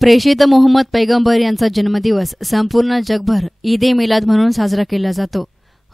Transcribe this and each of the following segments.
प्रेषित मोहम्मद पैगंबर यांचा जन्मदिवस संपूर्ण जगभर ईद ए मिलाद म्हणून साजरा केला जातो.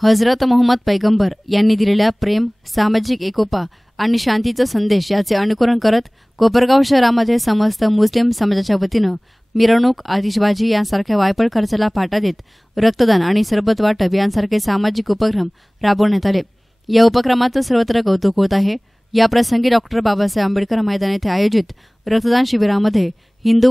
हजरत मोहम्मद पैगंबर यांनी दिलेल्या प्रेम सामाजिक एकोपा आणि शांतीचा संदेश याचे अनुकरण करत कोपरगाव शहरामध्ये समस्त मुस्लिम समाजाच्या वतीनं मिरवणूक आतिषबाजी यांसारख्या वायपळ खर्चाला फाटा देत रक्तदान आणि सरबत वाटप यांसारखे सामाजिक उपक्रम राबवण्यात आले. या उपक्रमाचं सर्वत्र कौतुक होत आहे. याप्रसंगी डॉक्टर बाबासाहेब आंबेडकर मैदान येथे आयोजित रक्तदान शिबिरामध्ये हिंदू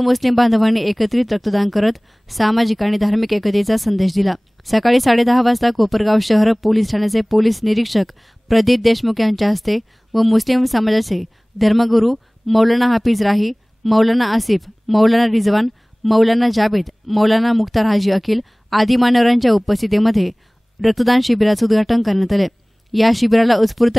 मुस्लिम बांधवांनी एकत्रित रक्तदान करत सामाजिक आणि धार्मिक एकतेचा संदेश दिला. सकाळी साडेदहा वाजता कोपरगाव शहर पोलीस ठाण्याचे पोलीस निरीक्षक प्रदीप देशमुख यांच्या हस्ते व मुस्लिम समाजाचे धर्मगुरू मौलाना हाफिज राही मौलाना आसिफ मौलाना रिजवान मौलाना जावेद मौलाना मुख्तार हाजी अखिल आदी मान्यवरांच्या उपस्थितीमध्ये रक्तदान शिबिराचं उद्घाटन करण्यात आले. या शिबिराला उत्स्फूर्त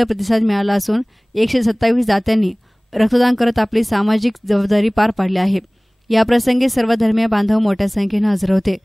प्रतिसाद मिळाला असून एकशे सत्तावीस दात्यांनी रक्तदान करत आपली सामाजिक जबाबदारी पार पाडली आहे. याप्रसंगी सर्व धर्मीय बांधव मोठ्या संख्येनं हजर होते.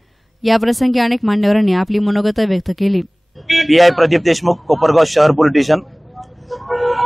याप्रसंगी अनेक मान्यवरांनी आपली मनोगत व्यक्त केली. पी आय प्रदीप देशमुख कोपरगाव शहर पोलीस स्टेशन.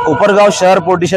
कोपरगाव शहर पोलीस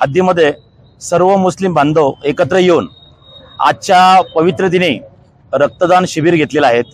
हद्दीमध्ये सर्व मुस्लिम बांधव एकत्र येऊन आजच्या पवित्र दिनी रक्तदान शिबिर घेतलेलं आहेत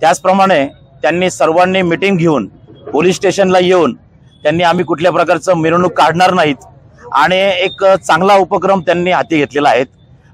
त्याचप्रमाणे त्यांनी सर्वांनी मिटिंग घेऊन पोलीस स्टेशनला येऊन त्यांनी आम्ही कुठल्या प्रकारचं मिरवणूक काढणार नाहीत. आणि एक चांगला उपक्रम त्यांनी हाती घेतलेला आहे.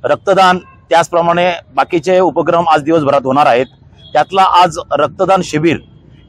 रक्तदान त्याचप्रमाणे बाकीचे उपक्रम आज दिवसभरात होणार आहेत. त्यातला आज रक्तदान शिबिर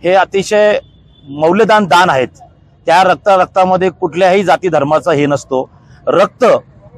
हे अतिशय मौल्यदान दान आहेत. त्या रक्त रक्तामध्ये कुठल्याही जाती धर्माचा हे नसतो. रक्त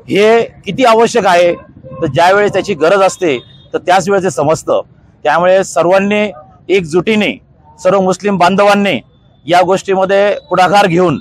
हे किती आवश्यक आहे? तर ज्यावेळेस त्याची गरज असते तर त्याच वेळेस ते समजतं. त्यामुळे सर्वांनी एकजुटीने सर्व मुस्लिम बांधवांनी या गोष्टीमध्ये पुढाकार घेऊन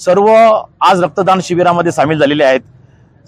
सर्व आज रक्तदान शिबिरामध्ये सामील झालेले आहेत.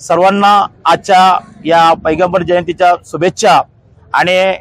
सर्वांना आजच्या या पैगंबर जयंतीच्या शुभेच्छा आणि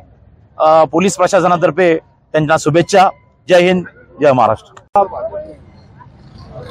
पोलीस प्रशासनातर्फे त्यांना शुभेच्छा. जय हिंद जय महाराष्ट्र.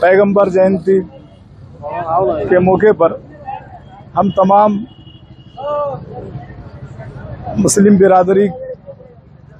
पैगंबर जयंती के मौके पर हम तमाम मुस्लिम बिरादरी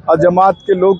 और जमात के लोग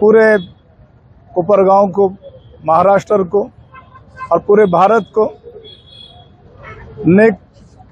पूरे कोपरगांव को, महाराष्ट्र को और पूरे भारत को नेक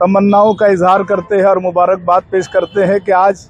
तमन्नाओं का इजहार करते हैं और मुबारकबाद पेश करते हैं कि आज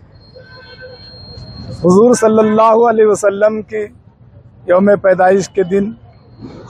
हुजूर सल्लल्लाहु अलैहि वसल्लम की योम पैदाइश के दिन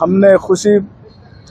हमने खुशी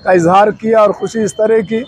का इजहार किया और खुशी इस तरह की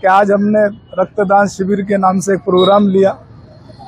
कि आज हमने रक्तदान शिविर के नाम से एक प्रोग्राम लिया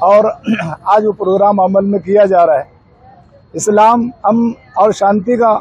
और आज वो प्रोग्राम अमल में किया जा रहा है। इस्लाम, अम और शांति का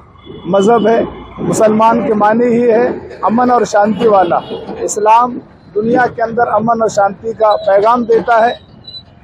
मज़हब है। मुसलमान के माने ही है अमन और शांति वाला। इस्लाम दुनिया के अंदर अमन और शांति का पैगाम देता है।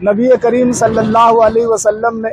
नबी करीम सल्लल्लाहु अलैहि वसल्लम ने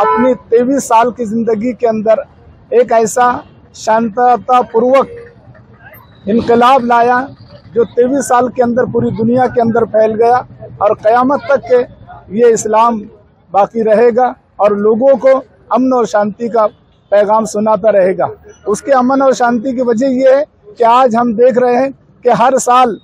अपनी तेईस साल की ज़िंदगी के अंदर एक ऐसा शांतता पूर्वक इनकलाब लाया, जो तेईस साल के अंदर पूरी दुनिया के अंदर फैल गया और क़यामत तक के ये इस्लाम बाकी रहेगा और लोगों को अमन और शांति का पैगाम सुनाता रहेगा। उसके अमन और शांति की वजह यह है कि आज हम देख रहे हैं कि हर साल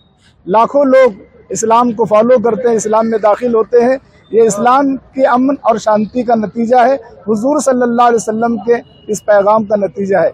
लाखों लोग इस्लाम को फॉलो करते हैं, इस्लाम में दाखिल होते हैं। ये इस्लाम के अमन और शांति का नतीजा है। हुजूर सल्लल्लाहु अलैहि वसल्लम के इस पैगाम का नतीजा है।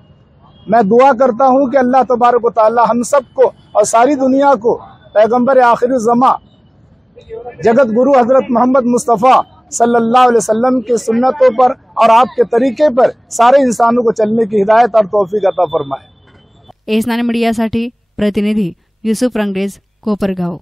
मैं दुआ करता हूँ कि अल्लाह तबारक ताली हम सबको और सारी दुनिया को पैगंबर आखिर जमा जगत गुरु हज़रत मोहम्मद मुस्तफ़ा सल्लल्लाहु अलैहि वसल्लम के सुन्नतों पर और आपके तरीके पर सारे इंसानों को चलने की हिदायत और तोहफी अता फरमाए। एसनान मीडियासाठी प्रतिनिधि युसुफ रंगरेज कोपरगाव।